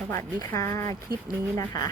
สวัสดีค่ะ คลิปนี้นะคะ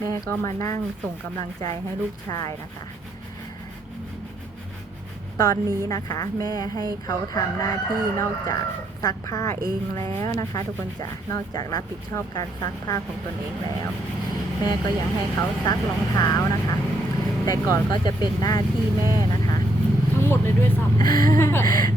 แม่ก็มานั่งส่งกำลังใจให้ลูกชายนะคะ ตอนนี้นะคะ แม่ให้เขาทำหน้าที่นอกจากซักผ้าเองแล้วนะคะ ทุกคนจะนอกจากรับผิดชอบการซักผ้าของตนเองแล้ว แม่ก็ยังให้เขาซักรองเท้านะคะ แต่ก่อนก็จะเป็นหน้าที่แม่นะคะทั้งหมดเลยด้วยซ้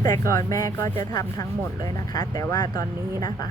แต่ก่อนแม่ก็จะทำทั้งหมดเลยนะคะ แต่ว่าตอนนี้นะคะ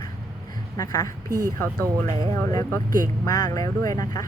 นะคะ พี่เขาโตแล้วแล้วก็เก่งมากแล้วด้วยนะคะ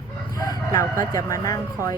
เราก็จะมานั่งคอย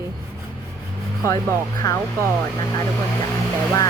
คอยบอกเขาก่อนนะคะทุกคนจ้ะแต่ว่า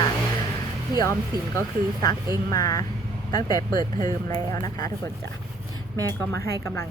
พี่ออมสินก็คือซักเองมาตั้งแต่เปิดเทอมแล้วนะคะ ทุกคนจ้ะแม่ก็มาให้กำลัง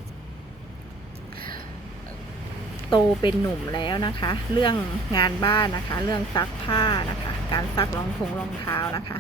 โตเป็นหนุ่มแล้วนะคะ เรื่องงานบ้านนะคะ เรื่องซักผ้านะคะ การซักรองทงรองเท้านะคะ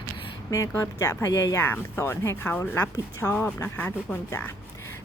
แม่ก็จะพยายามสอนให้เขารับผิดชอบนะคะ ทุกคนจะ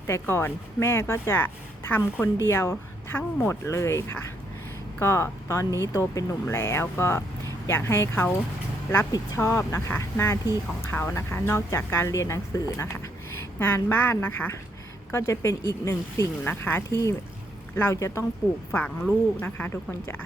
แต่ก่อนแม่ก็จะทำคนเดียวทั้งหมดเลยค่ะ ก็ตอนนี้โตเป็นหนุ่มแล้วก็อยากให้เขารับผิดชอบนะคะ หน้าที่ของเขานะคะ นอกจากการเรียนหนังสือนะคะ งานบ้านนะคะ ก็จะเป็นอีกหนึ่งสิ่งนะคะที่ เราจะต้องปลูกฝังลูกนะคะ ทุกคนจะ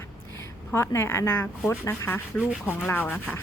เพราะในอนาคตนะคะ ลูกของเรานะคะ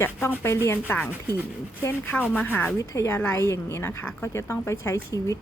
จะต้องไปเรียนต่างถิ่น เช่นเข้ามหาวิทยาลัยอย่างนี้นะคะ ก็จะต้องไปใช้ชีวิต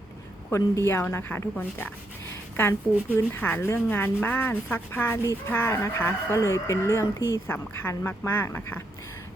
คนเดียวนะคะ ทุกคนจะการปูพื้นฐานเรื่องงานบ้านซักผ้ารีดผ้านะคะ ก็เลยเป็นเรื่องที่สำคัญมากๆนะคะ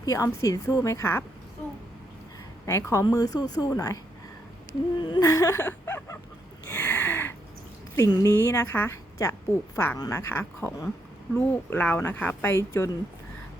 พี่ออมสินสู้ไหมครับำสู้ไหนขอมือสู้ๆหน่อยอืม สิ่งนี้นะคะจะปลูกฝังนะคะของลูกเรานะคะ ไปจน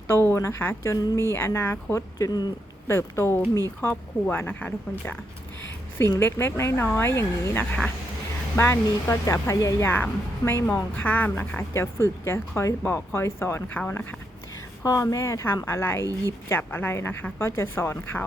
โตนะคะ จนมีอนาคตจนเติบโตมีครอบครัวนะคะ ทุกคนจะสิ่งเล็กๆน้อยๆอย่างนี้นะคะ บ้านนี้ก็จะพยายามไม่มองข้ามนะคะ จะฝึกจะคอยบอกคอยสอนเขานะคะ พ่อแม่ทำอะไรหยิบจับอะไรนะคะ ก็จะสอนเขา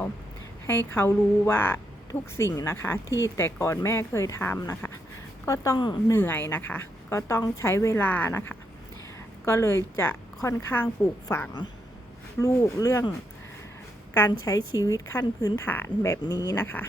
ให้เขารู้ว่าทุกสิ่งนะคะ ที่แต่ก่อนแม่เคยทำนะคะ ก็ต้องเหนื่อยนะคะ ก็ต้องใช้เวลานะคะ ก็เลยจะค่อนข้างปลูกฝังลูกเรื่องการใช้ชีวิตขั้นพื้นฐานแบบนี้นะคะ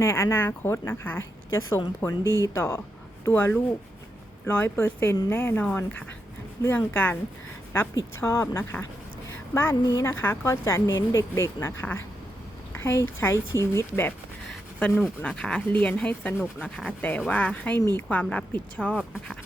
ในอนาคตนะคะ จะส่งผลดีต่อตัวลูกร้อยเปอร์เซ็นแน่นอนค่ะ เรื่องการรับผิดชอบนะคะ บ้านนี้นะคะก็จะเน้นเด็กๆนะคะ ให้ใช้ชีวิตแบบ สนุกนะคะ เรียนให้สนุกนะคะ แต่ว่าให้มีความรับผิดชอบนะคะ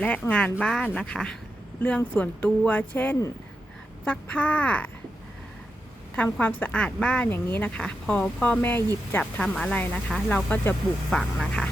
และงานบ้านนะคะ เรื่องส่วนตัวเช่นซักผ้าทำความสะอาดบ้านอย่างนี้นะคะ พอพ่อแม่หยิบจับทำอะไรนะคะ เราก็จะปลูกฝังนะคะ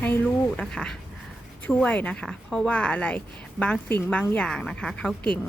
ให้ลูกนะคะ ช่วยนะคะ เพราะว่าอะไรบางสิ่งบางอย่างนะคะเขาเก่ง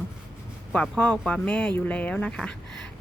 กว่าพ่อกว่าแม่อยู่แล้วนะคะ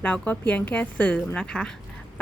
เราก็เพียงแค่เสริมนะคะ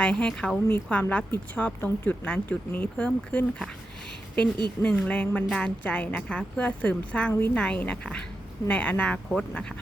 ไปให้เขามีความรับผิดชอบตรงจุดนั้นจุดนี้เพิ่มขึ้นค่ะ เป็นอีกหนึ่งแรงบันดาลใจนะคะ เพื่อเสริมสร้างวินัยนะคะ ในอนาคตนะคะ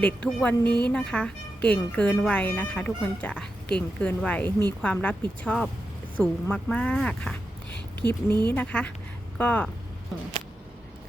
เด็กทุกวันนี้นะคะ เก่งเกินวัยนะคะ ทุกคนจะเก่งเกินวัยมีความรับผิดชอบสูงมากๆค่ะ คลิปนี้นะคะ ก็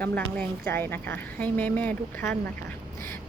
กำลังแรงใจนะคะ ให้แม่ ๆ ทุกท่านนะคะ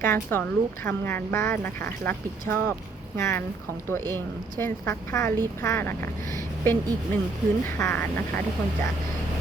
การสอนลูกทำงานบ้านนะคะ รับผิดชอบ งานของตัวเอง เช่นซักผ้ารีดผ้านะคะ เป็นอีกหนึ่งพื้นฐานนะคะทุกคนจะ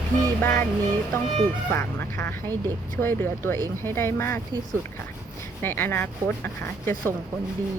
ที่บ้านนี้ต้องปลูกฝังนะคะ ให้เด็กช่วยเหลือตัวเองให้ได้มากที่สุดค่ะ ในอนาคตนะคะ จะส่งผลดี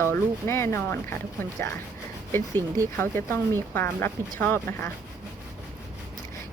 ต่อลูกแน่นอนค่ะ ทุกคนจะเป็นสิ่งที่เขาจะต้องมีความรับผิดชอบนะคะ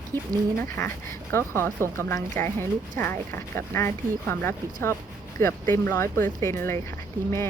คลิปนี้นะคะ ก็ขอส่งกำลังใจให้ลูกชายค่ะ กับหน้าที่ความรับผิดชอบเกือบเต็มร้อยเปอร์เซ็นเลยค่ะ ที่แม่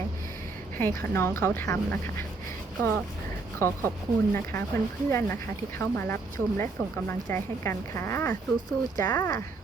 ให้น้องเขาทำนะคะ ก็ขอขอบคุณนะคะเพื่อนๆนะคะ ที่เข้ามารับชมและส่งกำลังใจให้กันค่ะ สู้ๆจ้า